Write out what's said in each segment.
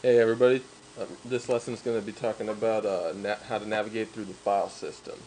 Hey everybody, um, this lesson is going to be talking about uh, how to navigate through the file system.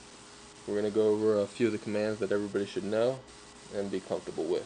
We're going to go over a few of the commands that everybody should know and be comfortable with.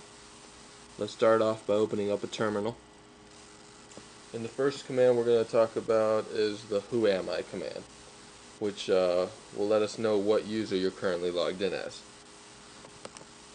Let's start off by opening up a terminal. And the first command we're going to talk about is the who am I command, which uh, will let us know what user you're currently logged in as.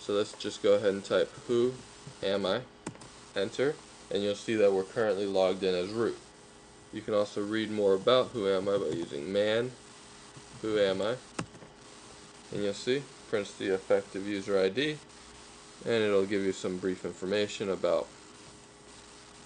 So let's just go ahead and type who am I, enter, and you'll see that we're currently logged in as root. You can also read more about who am I by using man, who am I, and you'll see, prints the effective user ID, and it'll give you some brief information about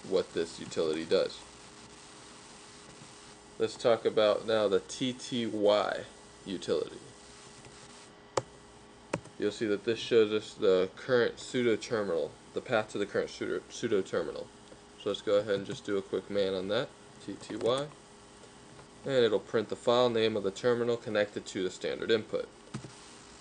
what this utility does. Let's talk about now the TTY utility. You'll see that this shows us the current pseudo terminal, the path to the current pseudo, terminal. So let's go ahead and just do a quick man on that. TTY, and it'll print the file name of the terminal connected to the standard input.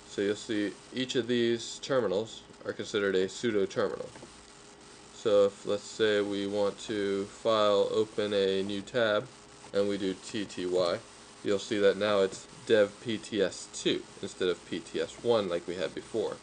So you'll see each of these terminals are considered a pseudo terminal. So if let's say we want to file open a new tab and we do TTY, you'll see that now it's dev PTS2 instead of PTS1 like we had before.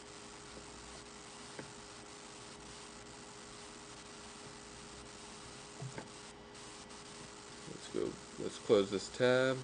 go, let's close this tab.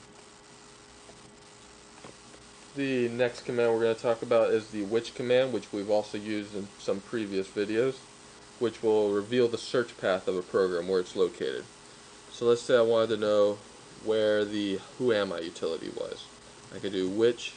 The next command we're going to talk about is the which command, which we've also used in some previous videos, which will reveal the search path of a program where it's located. So let's say I wanted to know where the who am I utility was. I could do which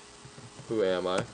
who am I,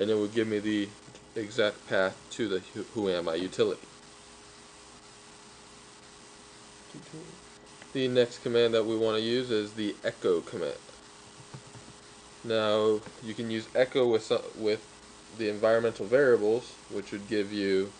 and it would give me the exact path to the who am I utility. The next command that we want to use is the echo command. Now, you can use echo with, with the environmental variables, which would give you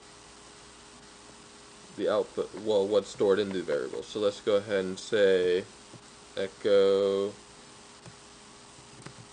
the output, well, what's stored in the variables. So let's go ahead and say echo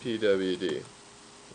pwd,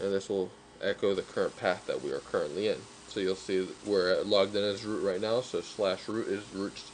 and this will echo the current path that we are currently in. So you'll see we're logged in as root right now, so slash root is root's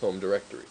home directory.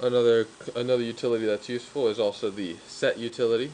Another another utility that's useful is also the set utility,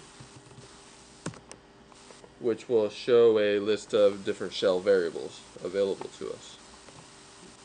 which will show a list of different shell variables available to us.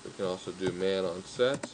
We can also do man on set,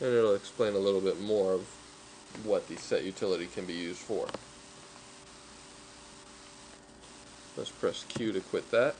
and it'll explain a little bit more of what the set utility can be used for. Let's press Q to quit that.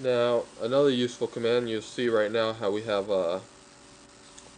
Now, another useful command, you'll see right now how we have a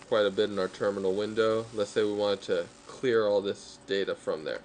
quite a bit in our terminal window. Let's say we wanted to clear all this data from there.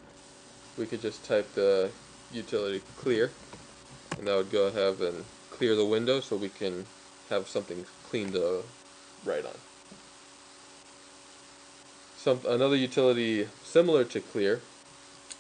We could just type the utility clear, and that would go ahead and clear the window so we can have something clean to write on. Some, another utility similar to clear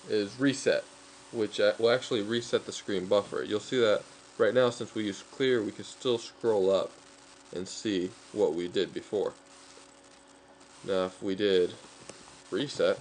is reset, which will actually reset the screen buffer. You'll see that right now since we use clear we can still scroll up and see what we did before. Now if we did reset,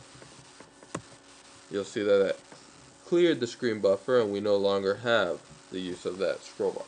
you'll see that it cleared the screen buffer and we no longer have the use of that scroll bar.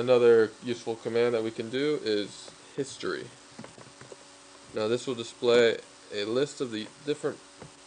Another useful command that we can do is history. Now this will display a list of the different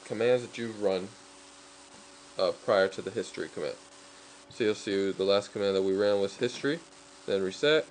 commands that you've run uh, prior to the history command. So you'll see the last command that we ran was history, then reset,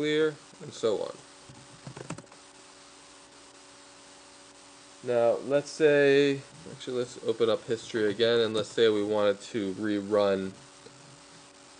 clear, and so on. Now, let's say, actually let's open up history again, and let's say we wanted to rerun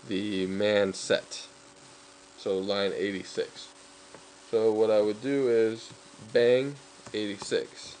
the man set. So line 86. So what I would do is bang 86.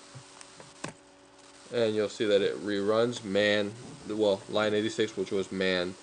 And you'll see that it reruns man, well, line 86, which was man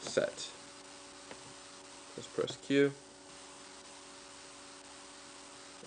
set. Let's press Q.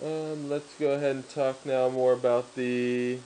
Um, let's go ahead and talk now more about the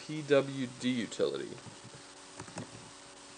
PWD utility.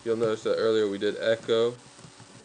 You'll notice that earlier we did echo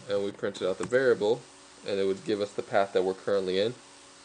and we printed out the variable and it would give us the path that we're currently in.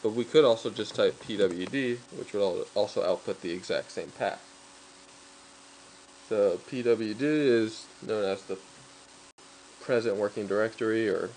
But we could also just type PWD, which would also output the exact same path. So PWD is known as the present working directory or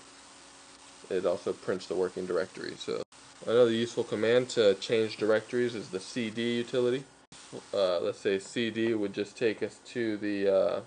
it also prints the working directory. So another useful command to change directories is the cd utility. Uh, let's say cd would just take us to the uh,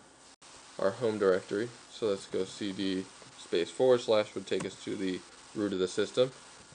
our home directory. So let's go cd space forward slash would take us to the root of the system.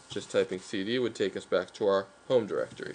Just typing cd would take us back to our home directory.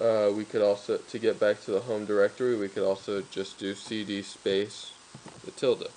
Uh, we could also, to get back to the home directory, we could also just do cd space the tilde,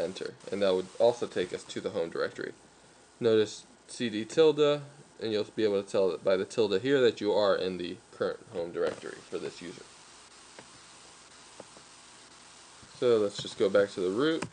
enter, and that would also take us to the home directory. Notice cd tilde, and you'll be able to tell by the tilde here that you are in the current home directory for this user. So let's just go back to the root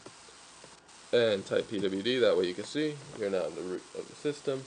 and type pwd, that way you can see you're now in the root of the system.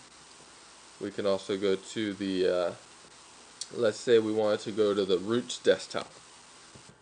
We can also go to the uh, let's say we wanted to go to the roots desktop.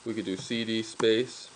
We could do cd space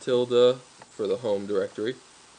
tilde for the home directory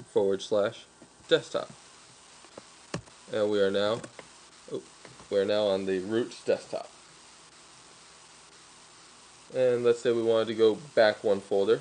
forward slash desktop. And we are now oh, we are now on the roots desktop. And let's say we wanted to go back one folder.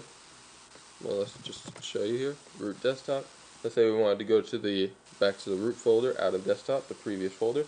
Well, let's just show you here. Root desktop. Let's say we wanted to go to the back to the root folder out of desktop, the previous folder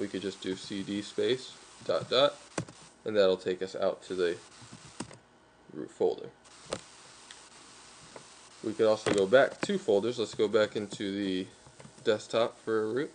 we could just do cd space dot dot and that'll take us out to the root folder. We could also go back two folders. Let's go back into the desktop for a root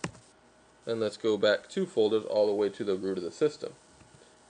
and let's go back two folders all the way to the root of the system.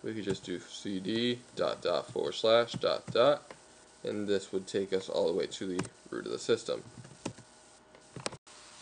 We could just do cd dot dot forward slash dot dot and this would take us all the way to the root of the system.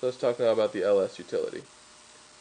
So let's talk now about the ls utility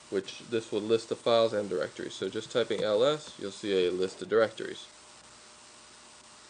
which this will list the files and directories. So just typing ls, you'll see a list of directories.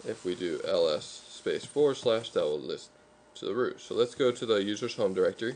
If we do ls space forward slash, that will list to the root. So let's go to the user's home directory.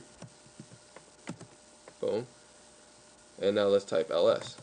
Boom. And now let's type ls.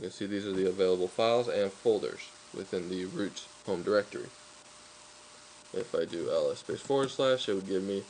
You'll see these are the available files and folders within the root home directory. If I do ls space forward slash, it would give me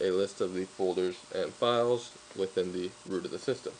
a list of the folders and files within the root of the system.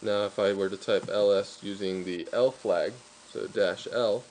Now if I were to type ls using the L flag, so dash L,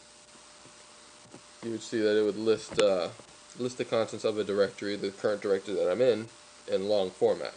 you would see that it would list uh, list the contents of a directory, the current directory that I'm in, in long format.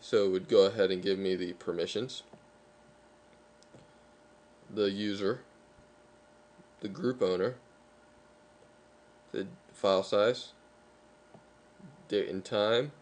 So it would go ahead and give me the permissions, the user, the group owner, the file size, date and time,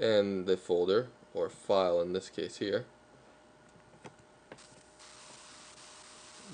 and the folder, or file in this case here.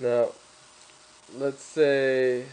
Now, let's say,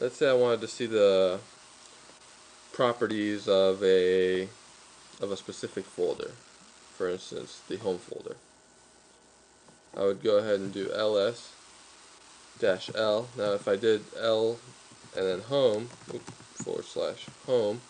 let's say I wanted to see the properties of a of a specific folder. For instance, the home folder. I would go ahead and do ls dash l. Now, if I did l and then home oops, forward slash home,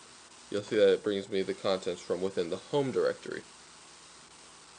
you'll see that it brings me the contents from within the home directory.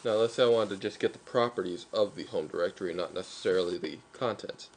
Now let's say I wanted to just get the properties of the home directory, not necessarily the contents.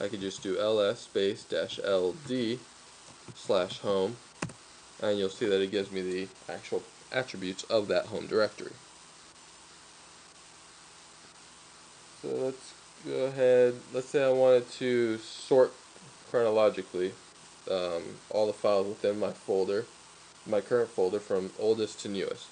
I could just do ls space dash ld slash home, and you'll see that it gives me the actual attributes of that home directory. So let's go ahead, let's say I wanted to sort chronologically um, all the files within my folder, my current folder from oldest to newest.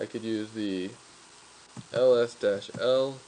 I could use the ls-ltr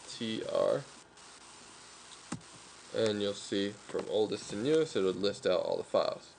and you'll see from oldest to newest it would list out all the files.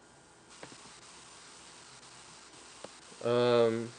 Um,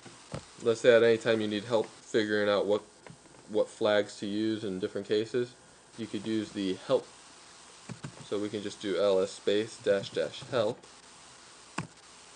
let's say at any time you need help figuring out what what flags to use in different cases, you could use the help. So we can just do ls space dash dash help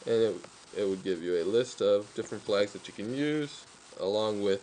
and it, it would give you a list of different flags that you can use along with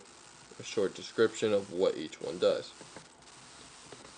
a short description of what each one does.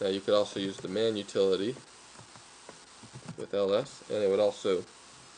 Now you could also use the man utility with ls and it would also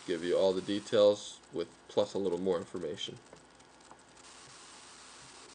give you all the details with plus a little more information.